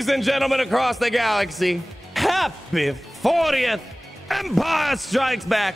Ladies and gentlemen across the galaxy, happy 40th Empire Strikes Back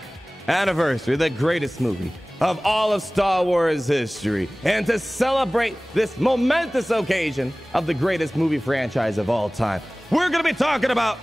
anniversary, the greatest movie of all of Star Wars history. And to celebrate this momentous occasion of the greatest movie franchise of all time, we're going to be talking about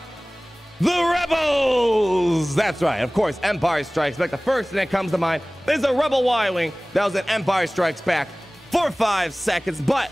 the Rebels! That's right, of course, Empire Strikes Back. The first thing that comes to mind is a Rebel Y Wing that was an Empire Strikes Back for five seconds. But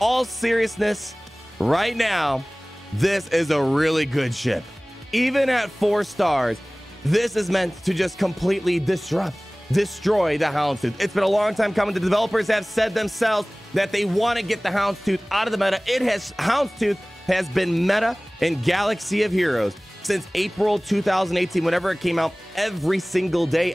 all seriousness, right now, this is a really good ship. Even at four stars, this is meant to just completely disrupt, destroy the Hound's Tooth. It's been a long time coming. The developers have said themselves that they want to get the Hound's Tooth out of the meta. It has Hound's Tooth has been meta in Galaxy of Heroes since April 2018, whenever it came out, every single day,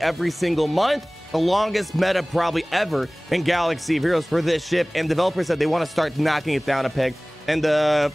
every single month. The longest meta probably ever in Galaxy of Heroes for this ship. And developers said they want to start knocking it down a peg. And the,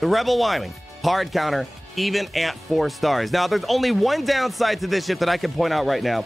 the Rebel Y-Wing, hard counter, even at four stars. Now, there's only one downside to this ship that I can point out right now,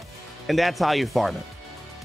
and that's how you farm it.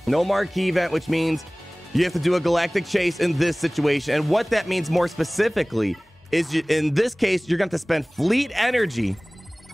No marquee event, which means you have to do a galactic chase in this situation. And what that means more specifically is you, in this case, you're going to to spend fleet energy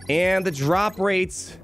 and the drop rates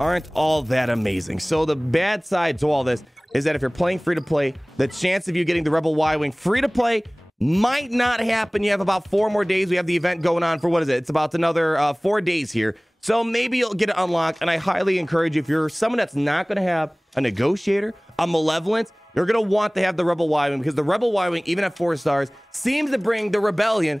aren't all that amazing. So the bad side to all this is that if you're playing free to play, the chance of you getting the Rebel Y-Wing free to play might not happen. You have about four more days. We have the event going on for what is it? It's about another uh, four days here. So maybe you'll get it unlocked. And I highly encourage you, if you're someone that's not going to have a negotiator, a malevolence, you're going to want to have the Rebel Y-Wing because the Rebel Y-Wing, even at four stars, seems to bring the Rebellion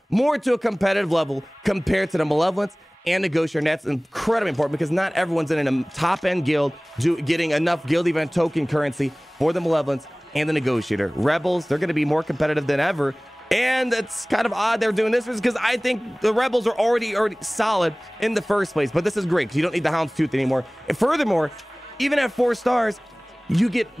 more to a competitive level compared to the Malevolence and Negotiator. And that's incredibly important because not everyone's in a top end guild do, getting enough guild event token currency for the Malevolence and the Negotiator. Rebels, they're going to be more competitive than ever. And it's kind of odd they're doing this because I think the Rebels are already already solid in the first place. But this is great because you don't need the Hound's Tooth anymore. And furthermore, even at four stars, you get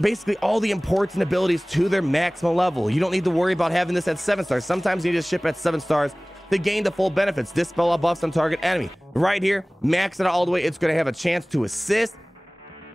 basically all the important abilities to their maximum level. You don't need to worry about having this at seven stars. Sometimes you just ship at seven stars to gain the full benefits. Dispel all buffs on target enemy. Right here, max it all the way. It's going to have a chance to assist.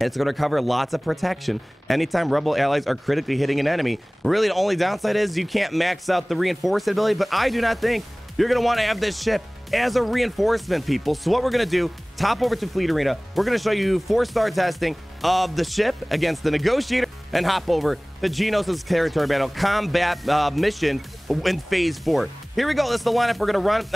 It's going to cover lots of protection anytime rebel allies are critically hitting an enemy. Really, the only downside is you can't max out the reinforced ability, but I do not think you're going to want to have this ship as a reinforcement, people. So what we're going to do, top over to Fleet Arena. We're going to show you four-star testing of the ship against the Negotiator and hop over to Geonosis Territory Battle Combat uh, Mission in Phase 4. Here we go. That's the lineup we're going to run. And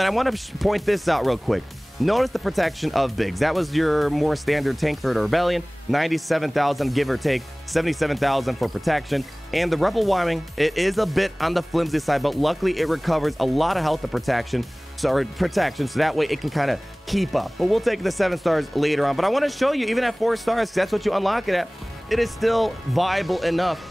I want to point this out real quick. Notice the protection of Biggs. That was your more standard tank for the Rebellion. 97,000 give or take, 77,000 for protection. And the Rebel Y-Wing, it is a bit on the flimsy side, but luckily it recovers a lot of health and protection. So, protection, so that way it can kind of keep up. But we'll take the seven stars later on. But I want to show you, even at four stars, that's what you unlock it at. It is still viable enough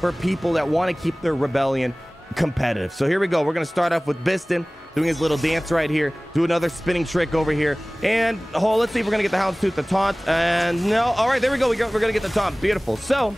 for people that want to keep their Rebellion competitive. So here we go. We're going to start off with Bistan doing his little dance right here. Do another spinning trick over here. And, oh, let's see if we're going to get the Hound's Tooth, the taunt. And no. All right, there we go. We go we're going to get the taunt. Beautiful. So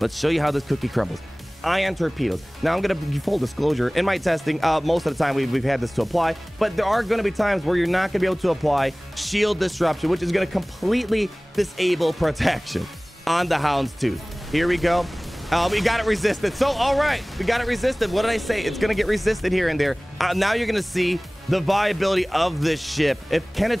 let's show you how this cookie crumbles. Ion torpedoes. Now I'm going to full disclosure in my testing. Uh, most of the time we've, we've had this to apply, but there are going to be times where you're not going to be able to apply shield disruption, which is going to completely disable protection on the Hound's Tooth. Here we go. Uh, we got it resisted. So, all right, we got it resisted. What did I say? It's going to get resisted here and there. Uh, now you're going to see the viability of this ship. If Can it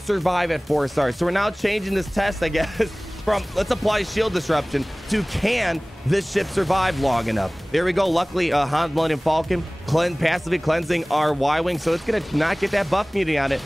survive at four stars? So we're now changing this test, I guess, from let's apply shield disruption to can this ship survive long enough? There we go. Luckily, uh, Han Millennium Falcon clean, passively cleansing our Y-Wing, so it's going to not get that buff immunity on it.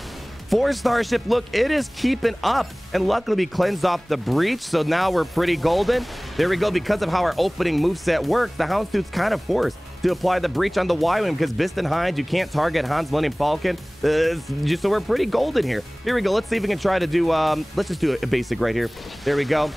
Four starship, look, it is keeping up. And luckily, we cleansed off the breach, so now we're pretty golden. There we go. Because of how our opening moveset works, the Hound's Tooth's kind of forced to apply the breach on the Y-Wing because Bistan Hines, you can't target Han's Millennium Falcon. Uh, just, so we're pretty golden here. Here we go. Let's see if we can try to do, um, let's just do a basic right here. There we go.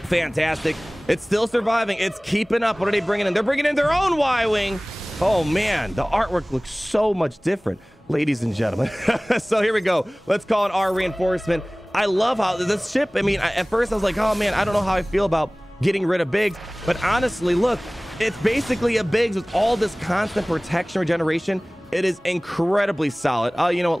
Fantastic. It's still surviving. It's keeping up. What are they bringing in? They're bringing in their own Y-Wing. Oh, man. The artwork looks so much different ladies and gentlemen. so here we go. Let's call it our reinforcement. I love how this ship, I mean, at first I was like, oh man, I don't know how I feel about getting rid of Biggs. But honestly, look, it's basically a Biggs with all this constant protection regeneration. It is incredibly solid. Oh, you know what?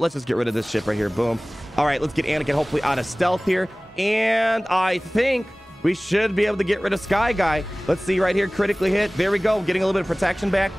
Let's just get rid of this ship right here. Boom. All right, let's get Anakin hopefully out of stealth here. And I think we should be able to get rid of Sky Guy. Let's see right here, critically hit. There we go, getting a little bit of protection back.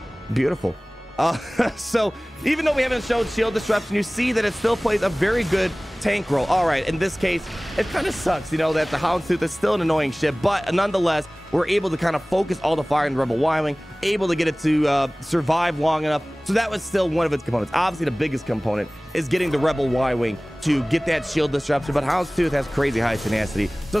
Beautiful. Uh, so even though we haven't showed shield disruption, you see that it still plays a very good tank role. All right, in this case, it kind of sucks, you know, that the Hound's Tooth is still an annoying ship, but nonetheless, we're able to kind of focus all the fire in the Rebel Y-Wing, able to get it to uh, survive long enough. So that was still one of its components. Obviously, the biggest component is getting the Rebel Y-Wing to get that shield disruption, but Hound's Tooth has crazy high tenacity. So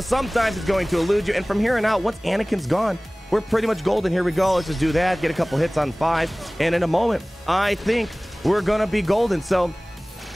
sometimes it's going to elude you, and from here on out, once Anakin's gone, we're pretty much golden. Here we go. Let's just do that, get a couple hits on five, and in a moment, I think we're going to be golden. So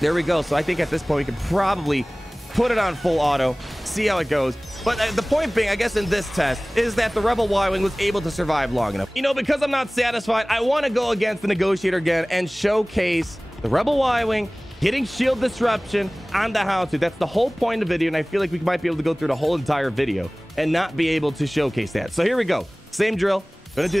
there we go. So I think at this point, we can probably put it on full auto, see how it goes. But uh, the point being, I guess, in this test is that the Rebel Y-Wing was able to survive long enough. You know, because I'm not satisfied, I want to go against the Negotiator again and showcase the Rebel Y-Wing getting shield disruption on the Hound's Tooth. That's the whole point of the video, and I feel like we might be able to go through the whole entire video and not be able to showcase that. So here we go. Same drill. Gonna do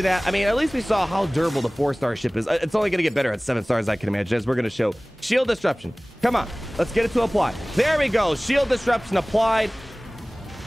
that. I mean, at least we saw how durable the four-star ship is. Uh, it's only gonna get better at seven stars, I can imagine, as we're gonna show shield disruption. Come on, let's get it to apply. There we go. Shield disruption applied.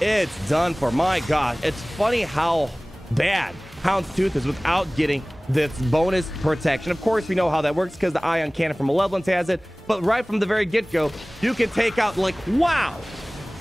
It's done for. My God, it's funny how bad Hound's Tooth is without getting this bonus protection. Of course, we know how that works because the ion cannon from Malevolence has it. But right from the very get-go, you can take out like, wow,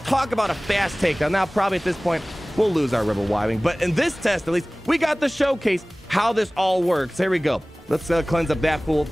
talk about a fast takedown. Now, probably at this point, we'll lose our Rebel Y-Wing. But in this test, at least, we got to showcase how this all works. Here we go. Let's uh, cleanse up that fool.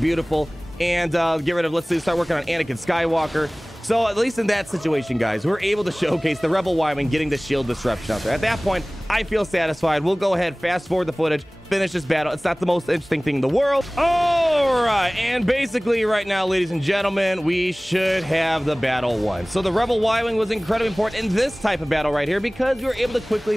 Beautiful. And uh, get rid of, let's start working on Anakin Skywalker. So at least in that situation, guys, we're able to showcase the Rebel Y-Wing getting the shield disruption out there. At that point, I feel satisfied. We'll go ahead, fast forward the footage, finish this battle. It's not the most interesting thing in the world. All right, and basically right now, ladies and gentlemen, we should have the battle won. So the Rebel Y-Wing was incredibly important in this type of battle right here because we were able to quickly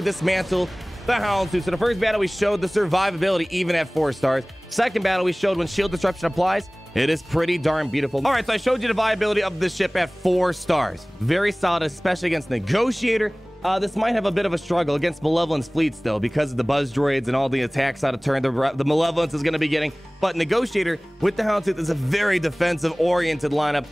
dismantle the Hound's Tooth. So the first battle, we showed the survivability even at four stars. Second battle, we showed when shield disruption applies, it is pretty darn beautiful. All right, so I showed you the viability of this ship at four stars. Very solid, especially against Negotiator. Uh, this might have a bit of a struggle against Malevolence fleets, though, because of the Buzz droids and all the attacks out of turn the, the Malevolence is going to be getting. But Negotiator with the Hound's Tooth is a very defensive-oriented lineup.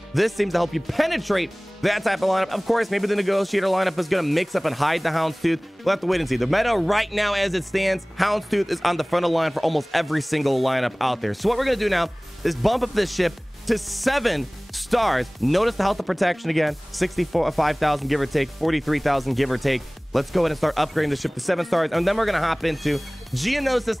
This seems to help you penetrate that type of lineup. Of course, maybe the Negotiator lineup is going to mix up and hide the Hound's Tooth. We'll have to wait and see. The meta right now as it stands, Hound's Tooth is on the front of the line for almost every single lineup out there. So what we're going to do now is bump up this ship to seven stars. Notice the health of protection again 64, 5,000 give or take, 43,000 give or take. Let's go ahead and start upgrading the ship to seven stars. And then we're going to hop into Geonosis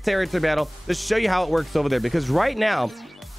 Territory Battle to show you how it works over there. Because right now,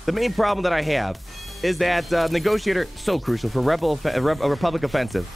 the main problem that I have is that uh, Negotiator so crucial for Rebel a Republic offensive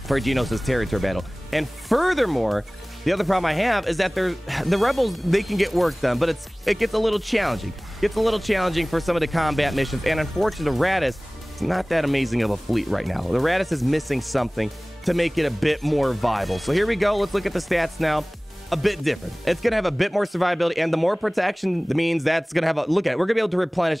for Geonosis Territory Battle. And furthermore, the other problem I have is that the rebels they can get work done, but it's it gets a little challenging. Gets a little challenging for some of the combat missions, and unfortunately, the Raddus is not that amazing of a fleet right now. The Raddus is missing something to make it a bit more viable. So here we go. Let's look at the stats now. A bit different. It's going to have a bit more survivability, and the more protection means that's going to have a look at it. We're going to be able to replenish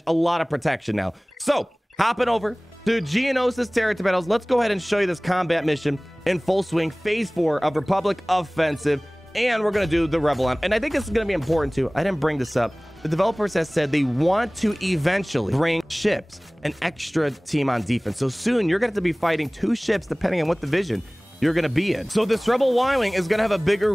a lot of protection now. So hopping over to Geonosis Territory Battles, let's go ahead and show you this combat mission in full swing. Phase four of Republic Offensive, and we're going to do the Lamp. And I think this is going to be important too. I didn't bring this up the developers have said they want to eventually bring ships, an extra team on defense. So soon you're going to have to be fighting two ships depending on what division you're going to be in. So this Rebel Y-Wing is going to have a bigger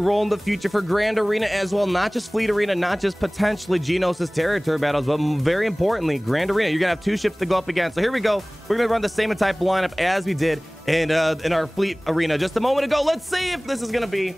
role in the future for Grand Arena as well. Not just Fleet Arena, not just potentially Geonosis territory battles, but very importantly, Grand Arena. You're going to have two ships to go up against. So here we go. We're going to run the same type lineup as we did in, uh, in our Fleet Arena just a moment ago. Let's see if this is going to be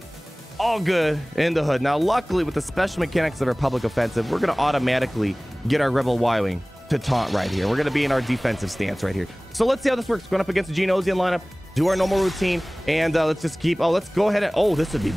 all good in the hood. Now, luckily, with the special mechanics of our Republic Offensive, we're going to automatically get our Rebel Y-Wing to taunt right here. We're going to be in our defensive stance right here. So let's see how this works. Going up against the Geonosian lineup, do our normal routine, and uh, let's just keep... Oh, let's go ahead and... Oh, this would be...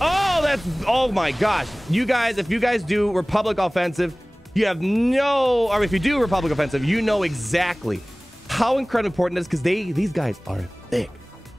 Oh, that's... Oh, my gosh. You guys, if you guys do Republic Offensive, you have no... Or if you do Republic Offensive, you know exactly how incredibly important it is because they these guys are thick.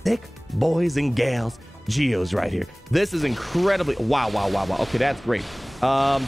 Thick boys and gals Geos right here. This is incredibly... Wow, wow, wow, wow. Okay, that's great. Um,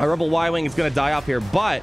our Rebel Y-Wing is going to die off here, but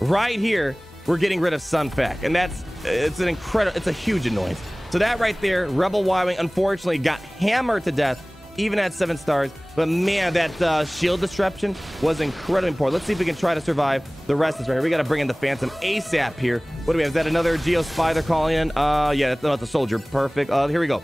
right here, we're getting rid of Sun Fac, and that's... It's an incredible... It's a huge annoyance. So that right there, Rebel Y-Wing, unfortunately, got hammered to death, even at seven stars. But man, that uh, shield disruption was incredibly important. Let's see if we can try to survive the rest of this right here. We got to bring in the Phantom ASAP here. What do we have? Is that another Geo Spy they're calling in? Uh, yeah, that's not the soldier. Perfect. Uh, here we go.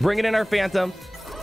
Bringing in our Phantom.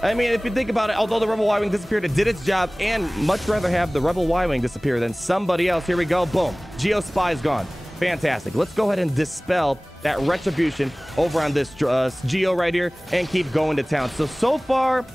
I mean, if you think about it, although the Rebel Y-Wing disappeared, it did its job, and much rather have the Rebel Y-Wing disappear than somebody else. Here we go. Boom. Geo Spy is gone. Fantastic. Let's go ahead and dispel that retribution over on this uh, Geo right here and keep going to town. So, so far,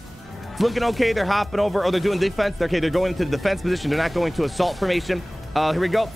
it's looking okay. They're hopping over, or they're doing defense. Okay, they're going into the defense position. They're not going to assault formation. Uh, here we go.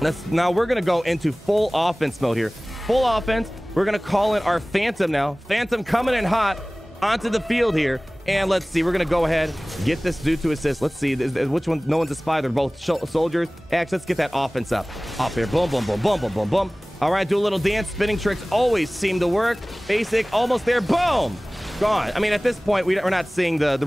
Let's, now we're going to go into full offense mode here. Full offense. We're going to call in our Phantom now. Phantom coming in hot onto the field here. And let's see, we're going to go ahead, get this dude to assist. Let's see, which one? No one's a spy. They're both soldiers. Actually, let's get that offense up. Up here. Boom, boom, boom, boom, boom, boom, boom. All right, do a little dance. Spinning tricks always seem to work. Basic, almost there. Boom. Gone. I mean, at this point, we are not seeing the, the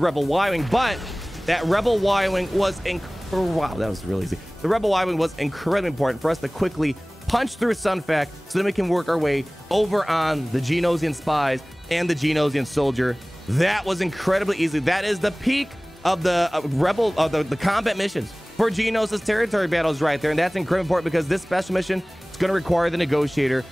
Rebel Y-Wing, but that Rebel Y-Wing was incredible. Wow, that was really easy. The Rebel Y-Wing was incredibly important for us to quickly punch through Sun Fac so then we can work our way over on the Geonosian spies and the Geonosian soldier. That was incredibly easy. That is the peak of the uh, rebel of the, the combat missions for Geonosis territory battles right there. And that's incredibly important because this special mission is going to require the negotiator.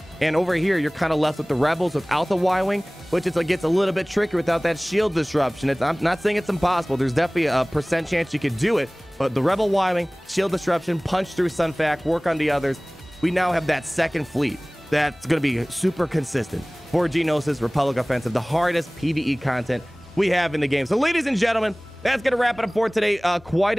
And over here, you're kind of left with the rebels without the Y-Wing, which is, it gets a little bit tricky without that shield disruption. It's, I'm not saying it's impossible. There's definitely a percent chance you could do it. But the rebel Y-Wing, shield disruption, punch through Sun Fac, work on the others. We now have that second fleet that's going to be super consistent for Geonosis Republic Offensive, the hardest PvE content we have in the game. So, ladies and gentlemen, that's going to wrap it up for today. Uh, quite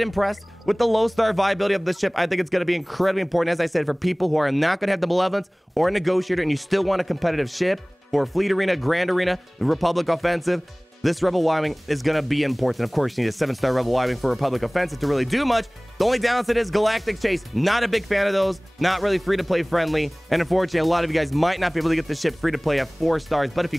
impressed with the low star viability of this ship. I think it's going to be incredibly important, as I said, for people who are not going to have the Malevolence or Negotiator and you still want a competitive ship for Fleet Arena, Grand Arena, Republic Offensive. This Rebel Y-Wing is going to be important. Of course, you need a seven-star Rebel Y-Wing for Republic Offensive to really do much. The only downside is Galactic Chase. Not a big fan of those. Not really free-to-play friendly. And unfortunately, a lot of you guys might not be able to get the ship free-to-play at four stars. But if you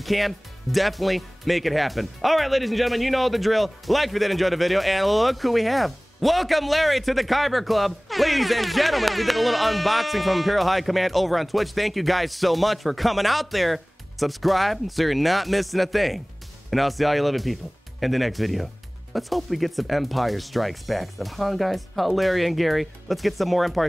can, definitely make it happen. All right, ladies and gentlemen, you know the drill. Like if you did enjoy the video. And look who we have. Welcome, Larry, to the Kyber Club. Ladies and gentlemen, we did a little unboxing from Imperial High Command over on Twitch. Thank you guys so much for coming out there. Subscribe so you're not missing a thing. And I'll see all you loving people in the next video. Let's hope we get some Empire Strikes Back stuff, huh, guys? How Larry and Gary? Let's get some more Empire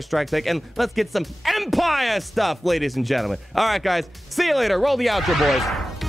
Strikes Back, and let's get some Empire stuff, ladies and gentlemen. All right, guys. See you later. Roll the outro, boys.